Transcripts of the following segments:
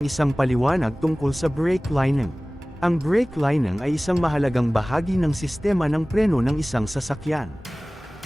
Isang paliwanag tungkol sa brake lining. Ang brake lining ay isang mahalagang bahagi ng sistema ng preno ng isang sasakyan.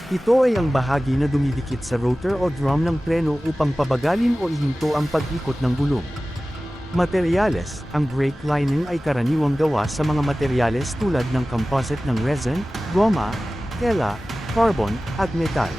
Ito ay ang bahagi na dumidikit sa rotor o drum ng preno upang pabagalin o ihinto ang pag-ikot ng gulong. Materyales, ang brake lining ay karaniwang gawa sa mga materyales tulad ng composite ng resin, goma, tela, carbon, at metal.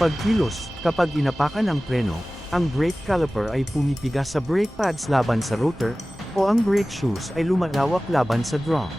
Pagkilos, kapag inapakan ang preno, ang brake caliper ay pumipiga sa brake pads laban sa rotor, o ang brake shoes ay lumalawak laban sa drum.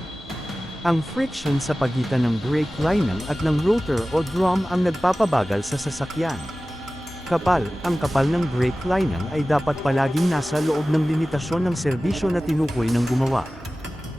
Ang friction sa pagitan ng brake lining at ng rotor o drum ang nagpapabagal sa sasakyan. Kapal, ang kapal ng brake lining ay dapat palaging nasa loob ng limitasyon ng serbisyo na tinukoy ng gumawa.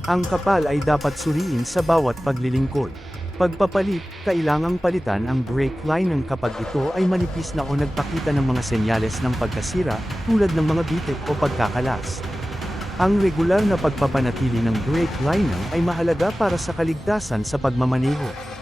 Ang kapal ay dapat suriin sa bawat paglilingkod. Pagpapalit, kailangang palitan ang brake lining kapag ito ay manipis na o nagpakita ng mga senyales ng pagkasira, tulad ng mga bitik o pagkakalas. Ang regular na pagpapanatili ng brake lining ay mahalaga para sa kaligtasan sa pagmamaneho.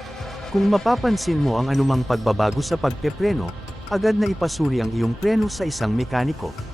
Kung mapapansin mo ang anumang pagbabago sa pagpepreno, agad na ipasuri ang iyong preno sa isang mekaniko.